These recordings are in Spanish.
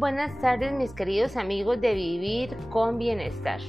buenas tardes mis queridos amigos de Vivir con Bienestar.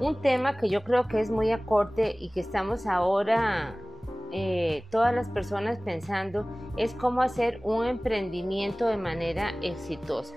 Un tema que yo creo que es muy acorte y que estamos ahora eh, todas las personas pensando es cómo hacer un emprendimiento de manera exitosa.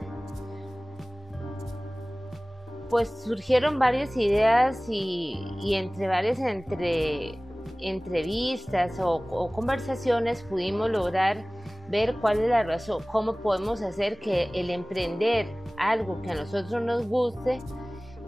Pues surgieron varias ideas y, entre varias entre, entrevistas o conversaciones pudimos lograr ver cuál es la razón, cómo podemos hacer que el emprender algo que a nosotros nos guste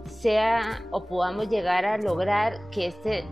sea o podamos llegar a lograr que este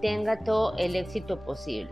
tenga todo el éxito posible.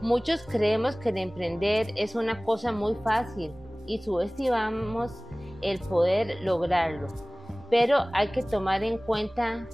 Muchos creemos que el emprender es una cosa muy fácil y subestimamos el poder lograrlo, pero hay que tomar en cuenta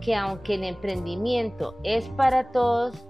que aunque el emprendimiento es para todos,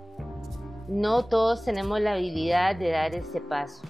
no todos tenemos la habilidad de dar este paso,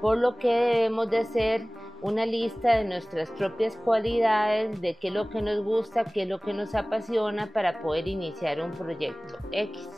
por lo que debemos de hacer una lista de nuestras propias cualidades, de qué es lo que nos gusta, qué es lo que nos apasiona para poder iniciar un proyecto X.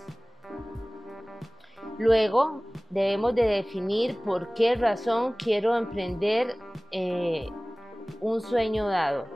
Luego debemos de definir por qué razón quiero emprender eh, un sueño dado.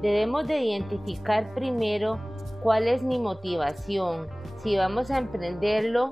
Debemos de identificar primero cuál es mi motivación, si vamos a emprenderlo,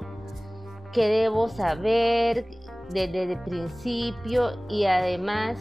qué debo saber desde el principio y además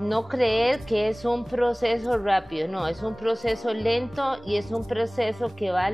no creer que es un proceso rápido, no, es un proceso lento y es un proceso que va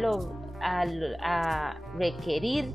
a, requerir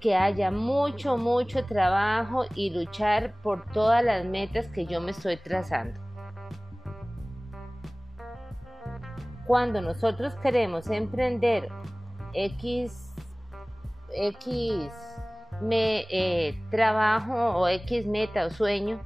que haya mucho, mucho trabajo y luchar por todas las metas que yo me estoy trazando. Cuando nosotros queremos emprender X, X eh, trabajo o X meta o sueño,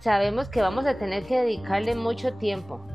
sabemos que vamos a tener que dedicarle mucho tiempo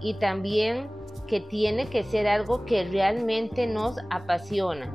y también que tiene que ser algo que realmente nos apasiona.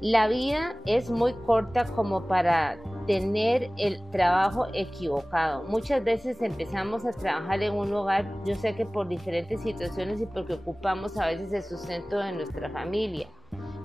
La vida es muy corta como para tener el trabajo equivocado. Muchas veces empezamos a trabajar en un lugar, yo sé que por diferentes situaciones y porque ocupamos a veces el sustento de nuestra familia,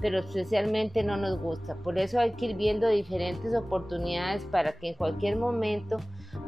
pero especialmente no nos gusta. Por eso hay que ir viendo diferentes oportunidades para que en cualquier momento,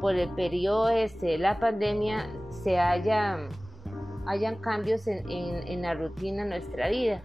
por el periodo este de la pandemia, se haya, hayan cambios en, en la rutina de nuestra vida.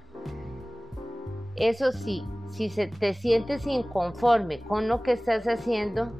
Eso sí, si te sientes inconforme con lo que estás haciendo,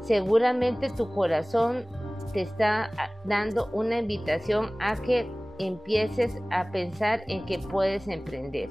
seguramente tu corazón te está dando una invitación a que empieces a pensar en que puedes emprender.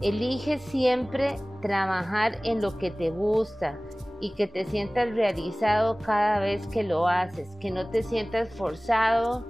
Elige siempre trabajar en lo que te gusta y que te sientas realizado cada vez que lo haces, que no te sientas forzado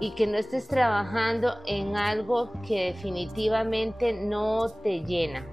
y que no estés trabajando en algo que definitivamente no te llena.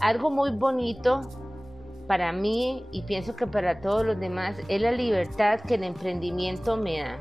Algo muy bonito para mí y pienso que para todos los demás es la libertad que el emprendimiento me da.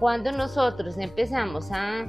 Cuando nosotros empezamos a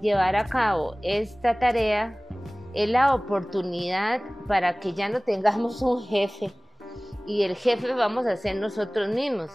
llevar a cabo esta tarea, es la oportunidad para que ya no tengamos un jefe y el jefe vamos a ser nosotros mismos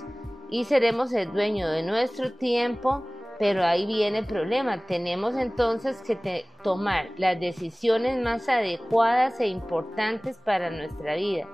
y seremos el dueño de nuestro tiempo, pero ahí viene el problema. Tenemos entonces que tomar las decisiones más adecuadas e importantes para nuestra vida,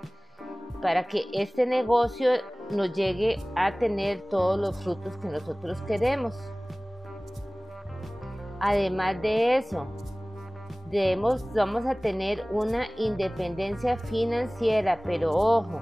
para que este negocio nos llegue a tener todos los frutos que nosotros queremos. Además de eso, debemos, vamos a tener una independencia financiera, pero ojo,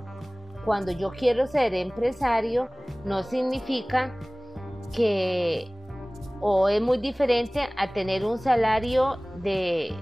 cuando yo quiero ser empresario, no significa que o es muy diferente a tener un salario de,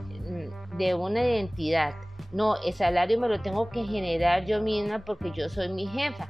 de una identidad. No, el salario me lo tengo que generar yo misma porque yo soy mi jefa.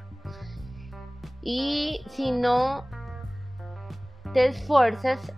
Y si no te esfuerzas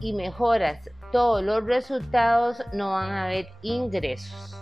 y mejoras todos los resultados, no van a haber ingresos.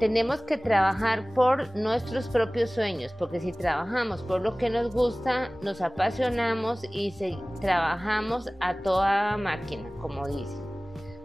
Tenemos que trabajar por nuestros propios sueños, porque si trabajamos por lo que nos gusta, nos apasionamos y trabajamos a toda máquina, como dice.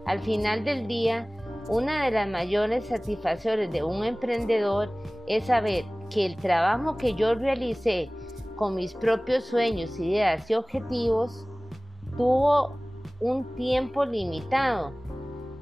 Al final del día, una de las mayores satisfacciones de un emprendedor es saber que el trabajo que yo realicé con mis propios sueños, ideas y objetivos tuvo un tiempo limitado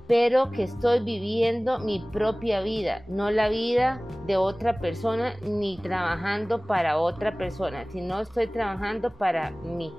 pero que estoy viviendo mi propia vida, no la vida de otra persona ni trabajando para otra persona, sino estoy trabajando para mí.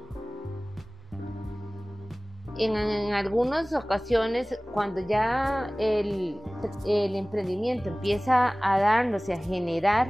En, algunas ocasiones, cuando ya el, el emprendimiento empieza a darnos y a generar,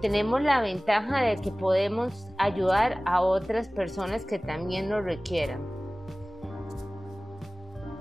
tenemos la ventaja de que podemos ayudar a otras personas que también lo requieran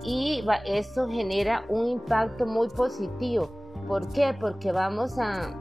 y esto genera un impacto muy positivo. ¿Por qué? Porque vamos a,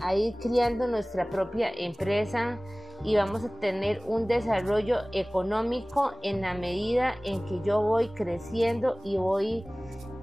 a ir creando nuestra propia empresa y vamos a tener un desarrollo económico en la medida en que yo voy creciendo y voy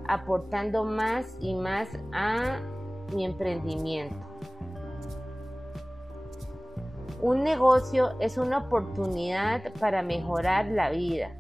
aportando más y más a mi emprendimiento. Un negocio es una oportunidad para mejorar la vida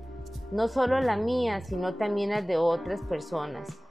no solo la mía, sino también la de otras personas.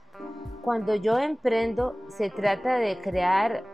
Cuando yo emprendo, se trata de crear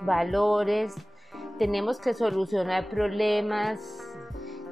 valores, tenemos que solucionar problemas,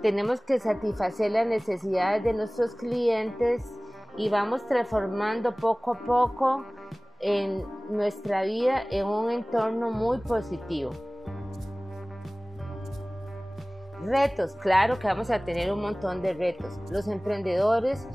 tenemos que satisfacer las necesidades de nuestros clientes y vamos transformando poco a poco en nuestra vida en un entorno muy positivo. Retos, claro que vamos a tener un montón de retos. Los emprendedores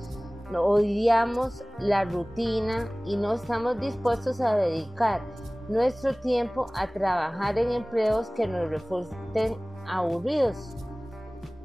odiamos la rutina y no estamos dispuestos a dedicar nuestro tiempo a trabajar en empleos que nos resulten aburridos.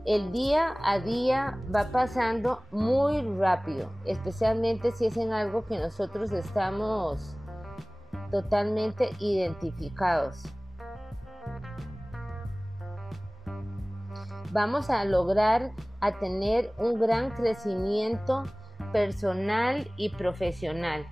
El día a día va pasando muy rápido, especialmente si es en algo que nosotros estamos totalmente identificados. Vamos a lograr a tener un gran crecimiento personal y profesional.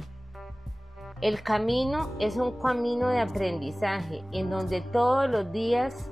El camino es un camino de aprendizaje en donde todos los días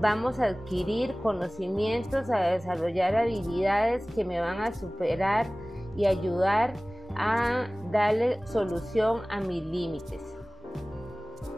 vamos a adquirir conocimientos, a desarrollar habilidades que me van a superar y ayudar a darle solución a mis límites.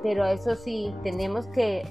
Pero eso sí, tenemos que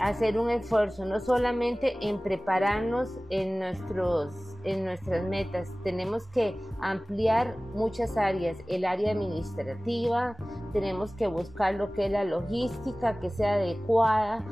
hacer un esfuerzo, no solamente en prepararnos en, nuestros, en nuestras metas, tenemos que ampliar muchas áreas, el área administrativa, tenemos que buscar lo que es la logística, que sea adecuada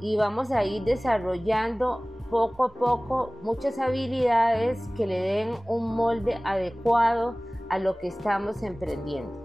y vamos a ir desarrollando poco a poco muchas habilidades que le den un molde adecuado a lo que estamos emprendiendo.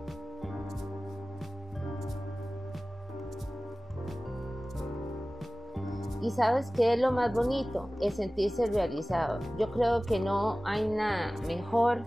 Sabes qué es lo más bonito, es sentirse realizado. Yo creo que no hay nada mejor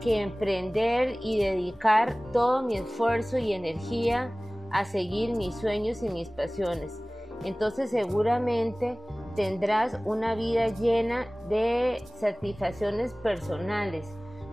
que emprender y dedicar todo mi esfuerzo y energía a seguir mis sueños y mis pasiones. Entonces seguramente tendrás una vida llena de satisfacciones personales.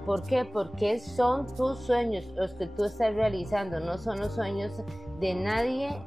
¿Por qué? Porque son tus sueños los que tú estás realizando, no son los sueños de nadie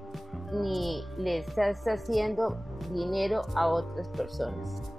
ni le estás haciendo dinero a otras personas.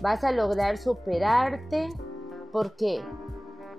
Vas a lograr superarte. ¿Por qué?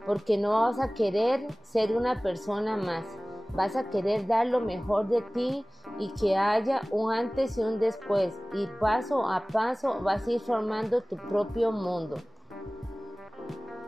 Porque no vas a querer ser una persona más. Vas a querer dar lo mejor de ti y que haya un antes y un después. Y paso a paso vas a ir formando tu propio mundo.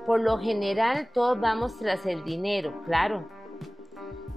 Por lo general todos vamos tras el dinero, claro,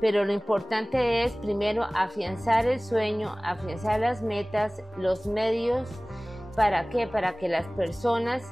pero lo importante es primero afianzar el sueño, afianzar las metas, los medios, ¿para qué? Para que las personas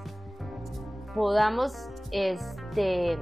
podamos este,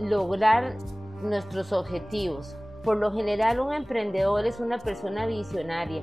lograr nuestros objetivos. Por lo general un emprendedor es una persona visionaria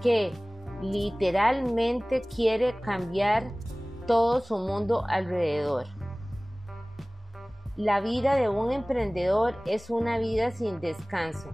que literalmente quiere cambiar todo su mundo alrededor. La vida de un emprendedor es una vida sin descanso.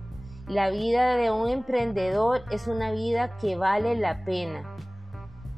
La vida de un emprendedor es una vida que vale la pena.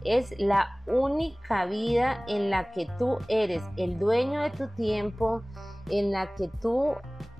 Es la única vida en la que tú eres el dueño de tu tiempo, en la que tú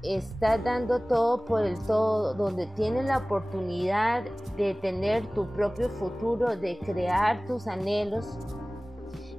estás dando todo por el todo, donde tienes la oportunidad de tener tu propio futuro, de crear tus anhelos,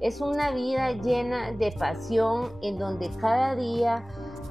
es una vida llena de pasión en donde cada día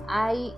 hay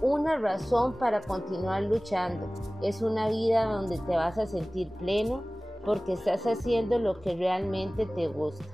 una razón para continuar luchando. Es una vida donde te vas a sentir pleno porque estás haciendo lo que realmente te gusta.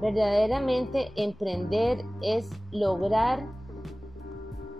Verdaderamente emprender es lograr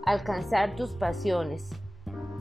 alcanzar tus pasiones.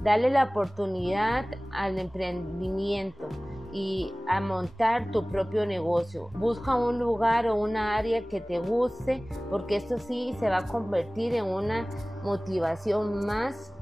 Dale la oportunidad al emprendimiento y a montar tu propio negocio. Busca un lugar o una área que te guste porque esto sí se va a convertir en una motivación más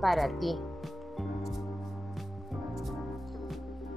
para ti.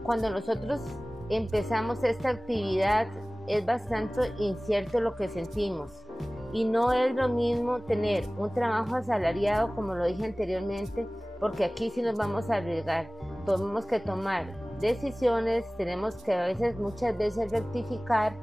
Cuando nosotros empezamos esta actividad es bastante incierto lo que sentimos y no es lo mismo tener un trabajo asalariado como lo dije anteriormente porque aquí sí nos vamos a arriesgar tenemos que tomar decisiones tenemos que a veces muchas veces rectificar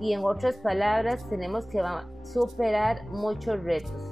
y en otras palabras tenemos que superar muchos retos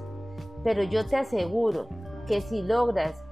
pero yo te aseguro que si logras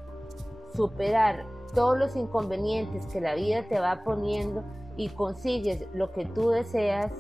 superar todos los inconvenientes que la vida te va poniendo y consigues lo que tú deseas,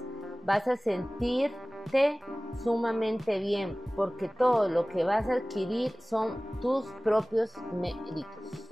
vas a sentirte sumamente bien porque todo lo que vas a adquirir son tus propios méritos.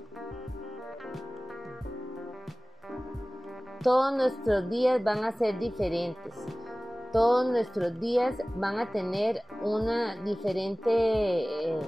Todos nuestros días van a ser diferentes. Todos nuestros días van a tener una diferente eh,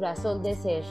razón de ser.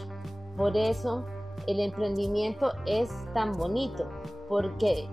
Por eso el emprendimiento es tan bonito, porque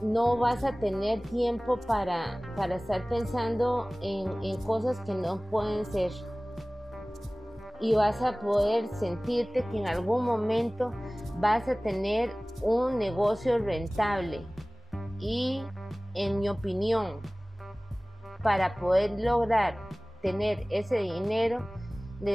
no vas a tener tiempo para, estar pensando en, en cosas que no pueden ser. Y vas a poder sentirte que en algún momento vas a tener un negocio rentable. Y en mi opinión, para poder lograr tener ese dinero,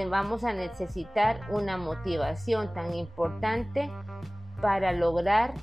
vamos a necesitar una motivación tan importante para lograr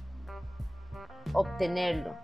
obtenerlo,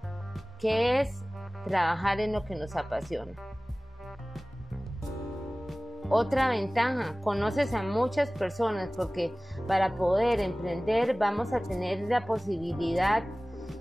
que es trabajar en lo que nos apasiona. Otra ventaja, conoces a muchas personas porque para poder emprender vamos a tener la posibilidad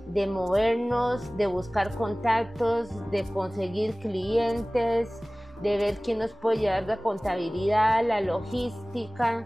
de movernos, de buscar contactos, de conseguir clientes, de ver quién nos puede llevar la contabilidad, la logística.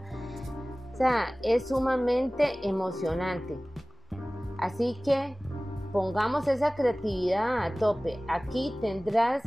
O sea, es sumamente emocionante. Así que pongamos esa creatividad a tope. Aquí tendrás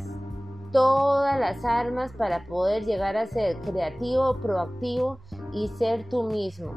todas las armas para poder llegar a ser creativo, proactivo y ser tú mismo.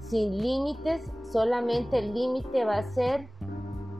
Sin límites, solamente el límite va a ser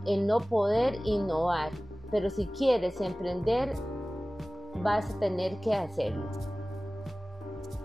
el no poder innovar. Pero si quieres emprender, vas a tener que hacerlo.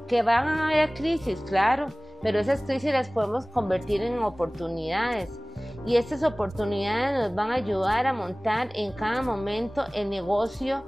Que van a haber crisis, claro, pero esas crisis las podemos convertir en oportunidades. Y estas oportunidades nos van a ayudar a montar en cada momento el negocio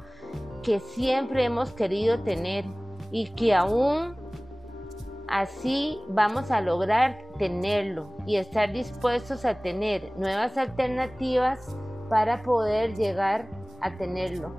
que siempre hemos querido tener y que aún así vamos a lograr tenerlo y estar dispuestos a tener nuevas alternativas para poder llegar a tenerlo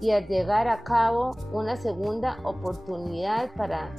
y a llegar a cabo una segunda oportunidad para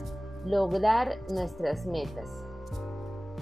lograr nuestras metas.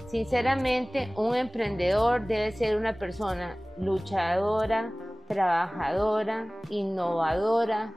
Sinceramente, un emprendedor debe ser una persona luchadora, trabajadora, innovadora,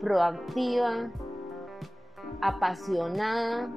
proactiva, apasionada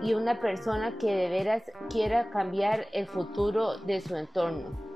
y una persona que de veras quiera cambiar el futuro de su entorno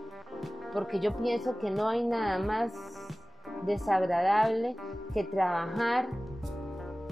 porque yo pienso que no hay nada más desagradable que trabajar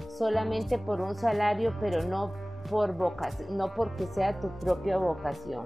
solamente por un salario, pero no por vocación, no porque sea tu propia vocación.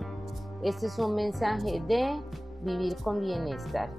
Este es un mensaje de vivir con bienestar.